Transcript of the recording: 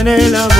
En el mejor